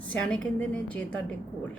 ਸਿਆਣੇ ਕਹਿੰਦੇ ਨੇ, ਜੇ ਤੁਹਾਡੇ ਕੋਲ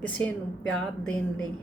ਕਿਸੇ ਨੂੰ ਪਿਆਰ ਦੇਣ ਲਈ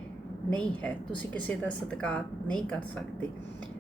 ਨਹੀਂ ਹੈ, ਤੁਸੀਂ ਕਿਸੇ ਦਾ ਸਤਿਕਾਰ ਨਹੀਂ ਕਰ ਸਕਦੇ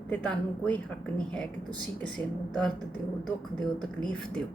ਤੇ ਤੁਹਾਨੂੰ ਕੋਈ ਹੱਕ ਨਹੀਂ ਹੈ ਕਿ ਤੁਸੀਂ ਕਿਸੇ ਨੂੰ ਦਰਦ ਦਿਓ, ਦੁੱਖ ਦਿਓ, ਤਕਲੀਫ ਦਿਓ।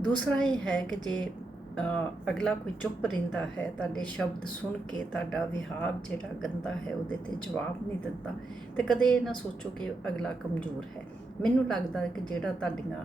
ਦੂਸਰਾ ਇਹ ਹੈ ਕਿ ਜੇ ਅਗਲਾ ਕੋਈ ਚੁੱਪ ਰਹਿੰਦਾ ਹੈ, ਤੁਹਾਡੇ ਸ਼ਬਦ ਸੁਣ ਕੇ ਤੁਹਾਡਾ ਵਿਹਾਰ ਜਿਹੜਾ ਗੰਦਾ ਹੈ, ਉਹਦੇ ਤੇ ਜਵਾਬ ਨਹੀਂ ਦਿੰਦਾ, ਤੇ ਕਦੇ ਇਹ ਨਾ ਸੋਚੋ ਕਿ ਅਗਲਾ ਕਮਜ਼ੋਰ ਹੈ। ਮੈਨੂੰ ਲੱਗਦਾ ਕਿ ਜਿਹੜਾ ਤੁਹਾਡੀਆਂ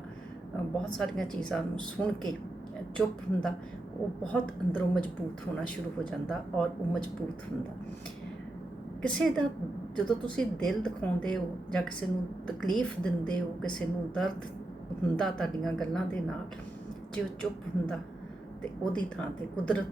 ਬਹੁਤ ਸਾਰੀਆਂ ਚੀਜ਼ਾਂ ਨੂੰ ਸੁਣ ਕੇ ਚੁੱਪ ਹੁੰਦਾ, ਉਹ ਬਹੁਤ ਅੰਦਰੋਂ ਮਜ਼ਬੂਤ ਹੋਣਾ ਸ਼ੁਰੂ ਹੋ ਜਾਂਦਾ ਔਰ ਉਹ ਮਜ਼ਬੂਤ ਹੁੰਦਾ। ਕਿਸੇ ਦਾ ਜਦੋਂ ਤੁਸੀਂ ਦਿਲ ਦਿਖਾਉਂਦੇ ਹੋ ਜਾਂ ਕਿਸੇ ਨੂੰ ਤਕਲੀਫ ਦਿੰਦੇ ਹੋ, ਕਿਸੇ ਨੂੰ ਦਰਦ ਹੁੰਦਾ ਤੁਹਾਡੀਆਂ ਗੱਲਾਂ ਦੇ ਨਾਲ, ਜੇ ਉਹ ਚੁੱਪ ਹੁੰਦਾ ਤੇ ਉਹਦੀ ਥਾਂ ਤੇ ਕੁਦਰਤ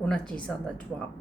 ਉਹਨਾਂ ਚੀਜ਼ਾਂ ਦਾ ਜਵਾਬ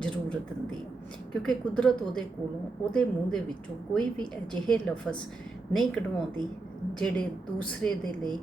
ਜ਼ਰੂਰ ਦਿੰਦੀ ਹੈ। ਕਿਉਂਕਿ ਕੁਦਰਤ ਉਹਦੇ ਕੋਲੋਂ ਉਹਦੇ ਮੂੰਹ ਦੇ ਵਿੱਚੋਂ ਕੋਈ ਵੀ ਅਜਿਹੇ ਲਫ਼ਜ਼ ਨਹੀਂ ਕਢਵਾਉਂਦੀ ਜਿਹੜੇ ਦੂਸਰੇ ਦੇ ਲਈ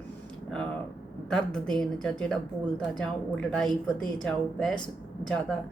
ਦਰਦ ਦੇਣ ਜਾਂ ਜਿਹੜਾ ਬੋਲਦਾ ਜਾਂ ਉਹ ਲੜਾਈ ਵਧੇ ਜਾਂ ਉਹ ਬਹਿਸ ਜ਼ਿਆਦਾ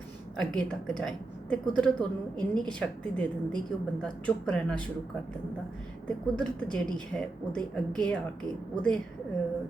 ਅੱਗੇ ਤੱਕ ਜਾਏ, ਤੇ ਕੁਦਰਤ ਉਹਨੂੰ ਇੰਨੀ ਕਿ ਸ਼ਕਤੀ ਦੇ ਦਿੰਦੀ ਕਿ ਉਹ ਬੰਦਾ ਚੁੱਪ ਰਹਿਣਾ ਸ਼ੁਰੂ ਕਰ ਦਿੰਦਾ। ਤੇ ਕੁਦਰਤ ਜਿਹੜੀ ਹੈ ਉਹਦੇ ਅੱਗੇ ਆ ਕੇ ਉਹਦੇ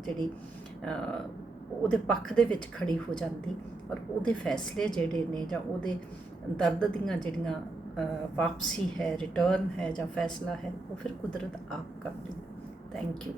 ਜਿਹੜੀ ਉਹਦੇ ਪੱਖ ਦੇ ਵਿੱਚ ਖੜੀ ਹੋ ਜਾਂਦੀ ਔਰ ਉਹਦੇ ਫੈਸਲੇ ਜਿਹੜੇ ਨੇ ਜਾਂ ਉਹਦੇ ਦਰਦ ਦੀਆਂ ਜਿਹੜੀਆਂ ਵਾਪਸੀ ਹੈ ਰਿਟਰਨ ਹੈ ਜਾਂ ਫੈਸਲਾ ਹੈ, ਉਹ ਫਿਰ ਕੁਦਰਤ ਆਪ ਕਰਦੀ ਥੈਂਕ ਯੂ